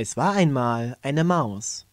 Es war einmal eine Maus.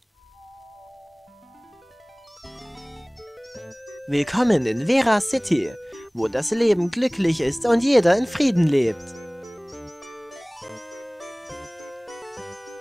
Willkommen in Vera City, wo das Leben glücklich ist und jeder in Frieden lebt.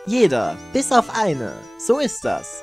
Jeder, bis auf eine, so ist das.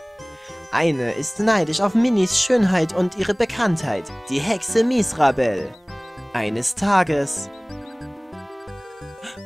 Eine ist neidisch auf Minis Schönheit und ihre Bekanntheit, die Hexe Misrabel. Eines Tages...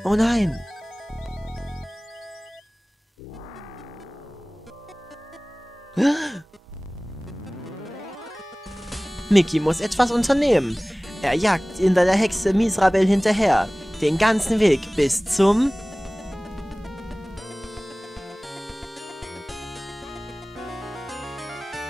Oh nein! Mickey muss etwas unternehmen. Er jagt hinter der Hexe Misrabel hinterher. Den ganzen Weg bis zum...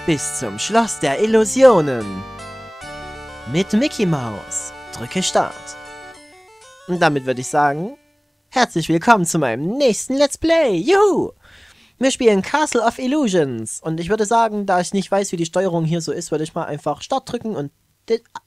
Bis zum Schloss der Illusionen. Mit Mickey Mouse. Drücke Start. Und damit würde ich sagen, herzlich willkommen zu meinem nächsten Let's Play. Juhu! Wir spielen Castle of Illusions. Und ich würde sagen, da ich nicht weiß, wie die Steuerung hier so ist, würde ich mal einfach Start drücken und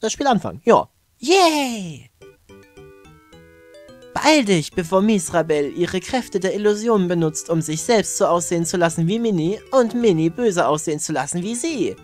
das Spiel anfangen. Ja. Yay! Beeil dich, bevor Misrabel ihre Kräfte der Illusion benutzt, um sich selbst so aussehen zu lassen wie Mini und Mini böse aussehen zu lassen wie sie.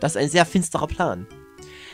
Das ist ein sehr finsterer Plan.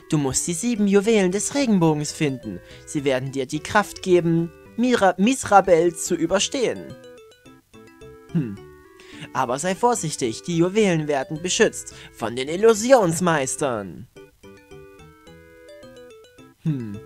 Du musst die sieben Juwelen des Regenbogens finden. Sie werden dir die Kraft geben, Mira Misrabel zu überstehen. Hm. Aber sei vorsichtig, die Juwelen werden beschützt von den Illusionsmeistern. Hm.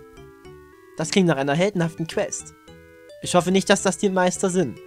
Das klingt nach einer heldenhaften Quest. Ich hoffe nicht, dass das die Meister sind.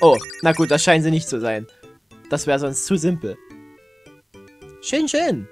Oh, na gut, das scheinen sie nicht zu sein. Das wäre sonst zu simpel. Schön, schön.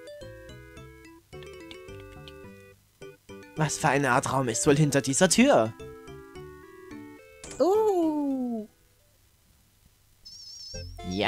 Was für eine Art Raum ist wohl hinter dieser Tür?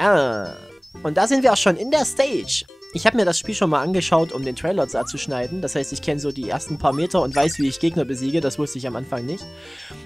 Ja. Und da sind wir auch schon in der Stage. Ich habe mir das Spiel schon mal angeschaut, um den Trailer zu schneiden. Das heißt, ich kenne so die ersten paar Meter und weiß, wie ich Gegner besiege. Das wusste ich am Anfang nicht.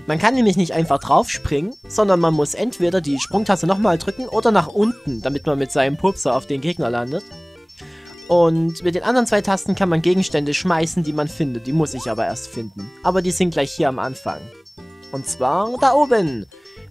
Man kann nämlich nicht einfach draufspringen, sondern man muss entweder die Sprungtaste nochmal drücken oder nach unten, damit man mit seinem Pupser auf den Gegner landet. Und mit den anderen zwei Tasten kann man Gegenstände schmeißen, die man findet. Die muss ich aber erst finden. Aber die sind gleich hier am Anfang. Und zwar da oben.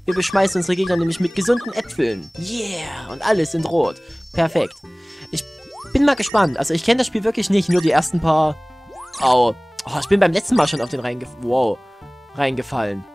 Wir beschmeißen unsere Gegner nämlich mit gesunden Äpfeln. Yeah! Und alles sind rot. Perfekt. Ich bin mal gespannt. Also ich kenne das Spiel wirklich nicht, nur die ersten paar... Au. Oh, ich bin beim letzten Mal schon auf den reingef wow. reingefallen.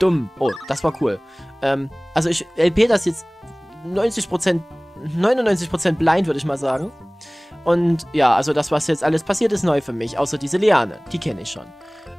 Dumm. Oh, das war cool. Ähm, also ich LP das jetzt 90%, 99% blind, würde ich mal sagen. Und ja, also das, was jetzt alles passiert, ist neu für mich. Außer diese Liane. Die kenne ich schon.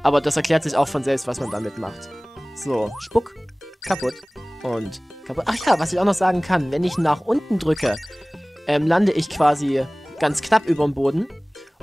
Aber das erklärt sich auch von selbst, was man damit macht. So, Spuck, kaputt und kaputt. Ach ja, was ich auch noch sagen kann, wenn ich nach unten drücke, ähm, lande ich quasi ganz knapp über dem Boden.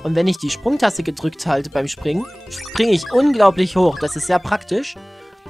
Und wenn ich die Sprungtaste gedrückt halte beim Springen, springe ich unglaublich hoch. Das ist sehr praktisch.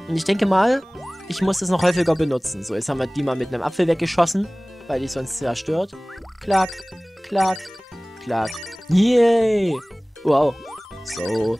Und ich denke mal, ich muss es noch häufiger benutzen. So, jetzt haben wir die mal mit einem Apfel weggeschossen, weil die sonst zerstört. Klack, klack, klack. Yay! Wow. So,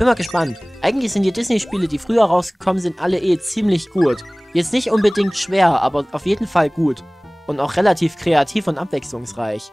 bin mal gespannt. Eigentlich sind die Disney-Spiele, die früher rausgekommen sind, alle eh ziemlich gut. Jetzt nicht unbedingt schwer, aber auf jeden Fall gut. Und auch relativ kreativ und abwechslungsreich.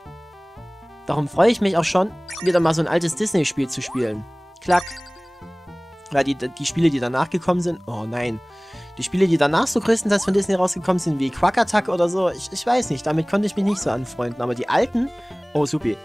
Darum freue ich mich auch schon, wieder mal so ein altes Disney-Spiel zu spielen. Klack. Weil die, die Spiele, die danach gekommen sind... Oh nein. Die Spiele, die danach so größtenteils von Disney rausgekommen sind, wie Quack Attack oder so, ich, ich weiß nicht. Damit konnte ich mich nicht so anfreunden. Aber die alten... Oh, supi.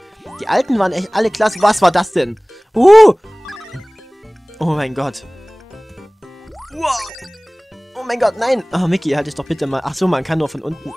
Die alten waren echt alle klasse. Was war das denn? Uh! Oh mein Gott. Wow. Oh mein Gott, nein. Oh, Mickey, halt dich doch bitte mal. Ach so, man kann nur von unten.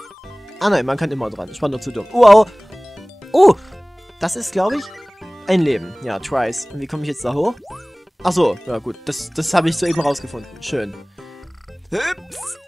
Ah nein, man kann immer dran. Ich war nur zu dumm. Wow. Oh, das ist, glaube ich, ein Leben. Ja, tries. Und wie komme ich jetzt da hoch? Ach so, ja gut. Das, das habe ich soeben rausgefunden. Schön. Hüpf.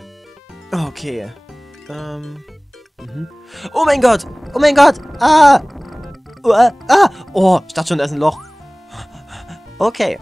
Okay. Ähm. Mhm. Oh mein Gott. Oh mein Gott. Ah. Uh, ah. Oh, ich dachte schon, da ist ein Loch. Okay.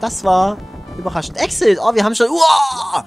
Das war überraschend. Exit! Oh, wir haben schon... Uah!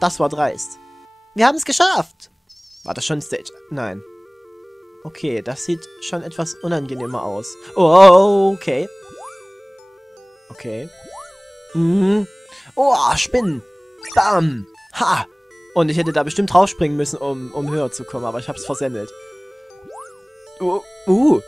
Das war dreist. Wir haben es geschafft! War das schon Stage? Nein. Okay, das sieht schon etwas unangenehmer aus. Oh, okay. Okay. Mhm. Oh, Spinnen. Bam. Ha. Und ich hätte da bestimmt draufspringen müssen, um, um höher zu kommen, aber ich hab's versemmelt. Uh. uh.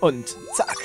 Und zack.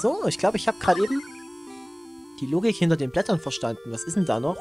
So, ich glaube, ich habe gerade eben... die Logik hinter den Blättern verstanden. Was ist denn da noch?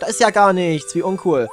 Da ist ja gar nichts. Wie uncool.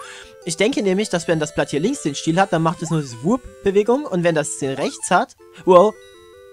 Ich denke nämlich, dass wenn das Blatt hier links den Stiel hat, dann macht es nur diese Whoop-Bewegung. Und wenn das den rechts hat, wow,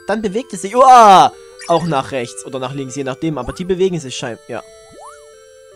dann bewegt es sich, uah, auch nach rechts oder nach links, je nachdem. Aber die bewegen sich scheinbar, ja.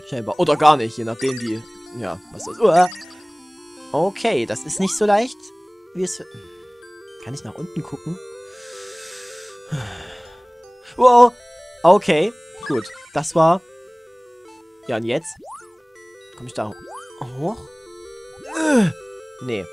Scheinbar. Oder gar nicht, je nachdem die, ja, was das, uah. Okay, das ist nicht so leicht, wie es... Kann ich nach unten gucken? Wow, okay, gut. Das war... Ja, und jetzt? Komme ich da hoch? Äh, nee.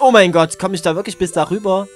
Oh mein Gott, komme ich da wirklich bis darüber?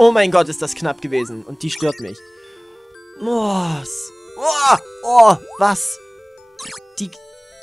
Oh mein Gott, ist das knapp gewesen. Und die stört mich. Oh, oh, oh was? Die,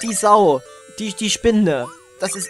die Sau. Die, die Spinne. Das ist...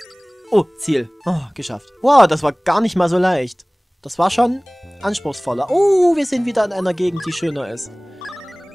Oh, Ziel. Oh, geschafft. Wow, das war gar nicht mal so leicht. Das war schon anspruchsvoller. Oh, wir sind wieder in einer Gegend, die schöner ist.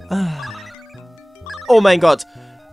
Ah. Oh mein Gott.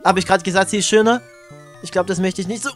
Habe ich gerade gesagt, sie ist schöner? Ich glaube, das möchte ich nicht so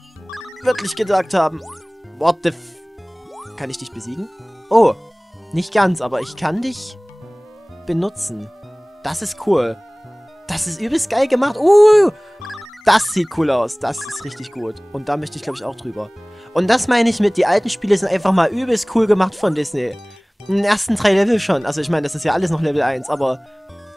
wirklich gedacht haben. What the f... Kann ich dich besiegen? Oh, nicht ganz, aber ich kann dich benutzen. Das ist cool. Das ist übelst geil gemacht. Uh, das sieht cool aus. Das ist richtig gut. Und da möchte ich, glaube ich, auch drüber. Und das meine ich mit, die alten Spiele sind einfach mal übelst cool gemacht von Disney. In den ersten drei Level schon. Also ich meine, das ist ja alles noch Level 1, aber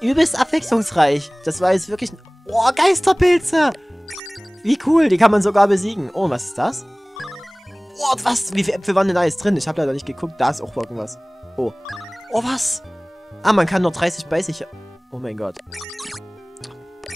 übelst abwechslungsreich. Das war jetzt wirklich... Oh, Geisterpilze! Wie cool, die kann man sogar besiegen. Oh, was ist das? Oh, was? Wie viele Äpfel waren denn da jetzt drin? Ich habe leider nicht geguckt. Da ist auch irgendwas. Oh. Oh, was? Ah, man kann nur 30 bei sich... Oh mein Gott.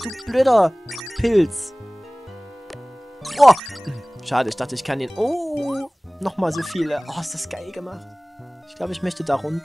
Du blöder Pilz. Oh. Schade, ich dachte, ich kann den... Oh, nochmal so viele. Oh, ist das geil gemacht. Ich glaube, ich möchte da runter.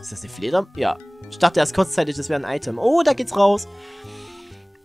Ist das eine Fleder? Ja. Ich dachte erst kurzzeitig, das wäre ein Item. Oh, da geht's raus.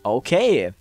Okay.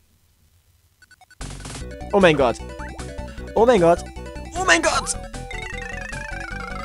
Oh mein Gott. Oh mein Gott. Oh mein Gott.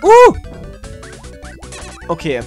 Uh. Okay.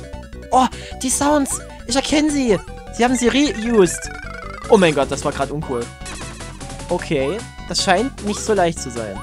Oh, die Sounds. Ich erkenne sie. Sie haben sie reused. Oh mein Gott, das war gerade uncool. Okay. Das scheint nicht so leicht zu sein.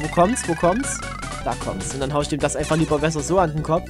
Wo kommt's? Wo kommt's? Da kommt's. Und dann haue ich dem das einfach lieber besser so an den Kopf.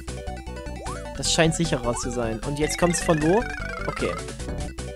Das scheint sicherer zu sein. Und jetzt kommt's von wo? Okay.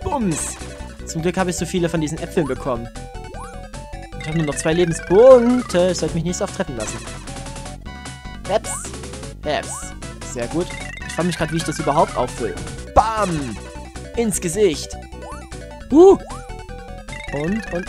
Bums. Zum Glück habe ich so viele von diesen Äpfeln bekommen. Ich habe nur noch zwei Lebenspunkte. Ich sollte mich nicht so oft treffen lassen. Peps. Peps. Sehr gut. Ich frage mich gerade, wie ich das überhaupt auffülle. Bam! Ins Gesicht. Uh! Und, und,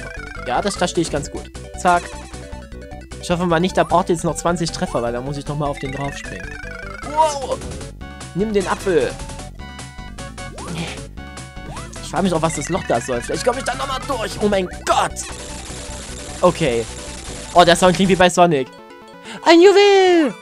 ja, das, da stehe ich ganz gut. Zack. Ich hoffe mal nicht, da braucht jetzt noch 20 Treffer, weil da muss ich nochmal auf den draufspringen. Wow! Nimm den Apfel. Ich frage mich auch, was das Loch da soll. Vielleicht komme ich da nochmal durch. Oh mein Gott! Okay. Oh, der Sound klingt wie bei Sonic. Ein Juwel!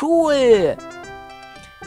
Cool!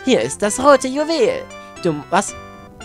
Hier ist das rote Juwel. Du, was?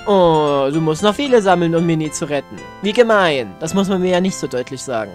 Oh, du musst noch viele sammeln, um Mini zu retten. Wie gemein. Das muss man mir ja nicht so deutlich sagen.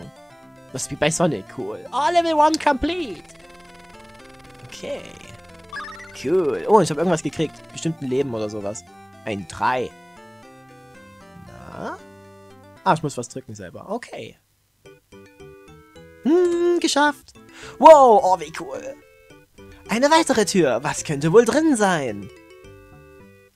Das ist wie bei Sonic. Cool. Oh, Level 1 complete. Okay. Cool. Oh, ich habe irgendwas gekriegt. Bestimmt ein Leben oder sowas. Ein 3. Na? Ah, ich muss was drücken selber. Okay. Hm, geschafft. Wow, oh, wie cool. Eine weitere Tür. Was könnte wohl drin sein?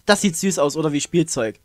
Das sieht süß aus, oder wie Spielzeug.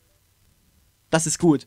Das ist gut.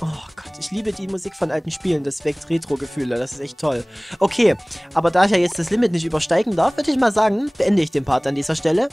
Oh Gott, ich liebe die Musik von alten Spielen. Das weckt Retro-Gefühle. Das ist echt toll. Okay, aber da ich ja jetzt das Limit nicht übersteigen darf, würde ich mal sagen, beende ich den Part an dieser Stelle.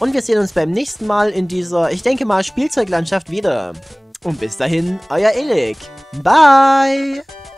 Und wir sehen uns beim nächsten Mal in dieser, ich denke mal, Spielzeuglandschaft wieder. Und bis dahin, euer Elik. Bye!